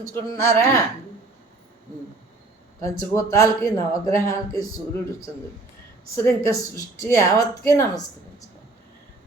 పంచుకుంటున్నారా పంచభూతాలకి నవగ్రహాలకి సూర్యుడు చంద్రుడు. అసలు ఇంకా సృష్టి యావత్కి నమస్కరించుకో.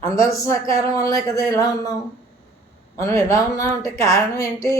అందరి సహకారం వల్లే కదా ఇలా ఉన్నాం. మనం ఎలా ఉన్నామంటే కారణం ఏంటి?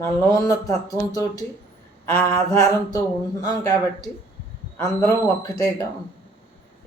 మనలో ఉన్న తత్వంతో ఆ ఆధారంతో ఉంటున్నాం కాబట్టి అందరం ఒక్కటేగా ఉన్నాం.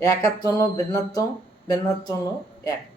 ఏకత్వంలో భిన్నత్వం భిన్నత్వంలో ఏకత్వం.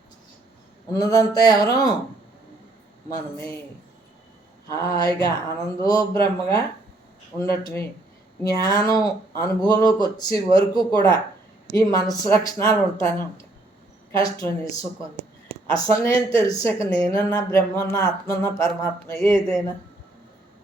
ఉన్నదంతా ఎవరం? మనమే హాయిగా ఆనందోబ్రహ్మగా ఉండటమే. జ్ఞానం అనుభవంలోకి వచ్చే వరకు కూడా ఈ మనసు లక్షణాలు ఉంటానే ఉంటాయి కష్టమని సుఖం అసలు నేను తెలిసాక నేనన్నా బ్రహ్మన్నా ఆత్మన్నా పరమాత్మ ఏదైనా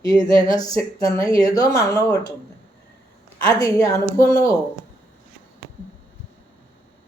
ఏదైనా శక్తి అన్నా ఏదో మనలో ఒకటి ఉంది. అది అనుభవంలో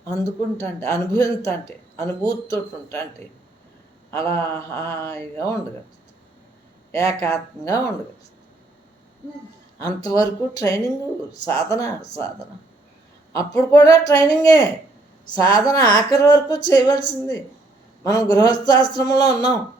అందుకుంటాంటే అనుభవించంటే అనుభూతితో ఉంటాంటే అలా హాయిగా ఉండగలుగుతుంది ఏకాత్మంగా ఉండగలుగుతుంది అంతవరకు ట్రైనింగ్ సాధన సాధన. అప్పుడు కూడా ట్రైనింగే. సాధన ఆఖరి వరకు చేయవలసింది. మనం గృహస్థాశ్రమంలో ఉన్నాం.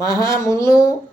మహాముళ్ళు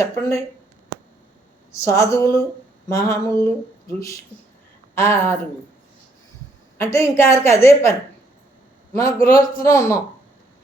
చెప్పండి. సాధువులు మహాముళ్ళు ఋషులు. ఆరు. అంటే ఇంకా ఆరికి అదే పని. మన గృహస్థలో ఉన్నాం.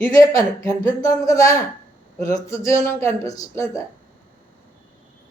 ఇదే పని. కనిపిస్తుంది కదా. వృత్తి జీవనం కనిపించట్లేదా?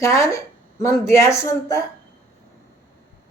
కానీ మన ధ్యాస అంతా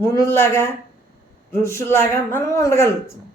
మునుల్లాగా ఋషుల్లాగా మనం ఉండగలుగుతున్నాం.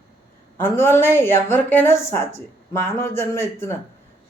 అందువల్లనే ఎవరికైనా సాధ్యం. మానవ జన్మ ఎత్తున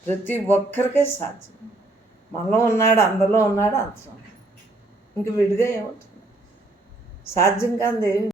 ప్రతి ఒక్కరికే సాధ్యం. మనలో ఉన్నాడు అందరిలో ఉన్నాడు అంత ఇంక విడిగా ఏమవుతుంది? సాధ్యం కాదు ఏమి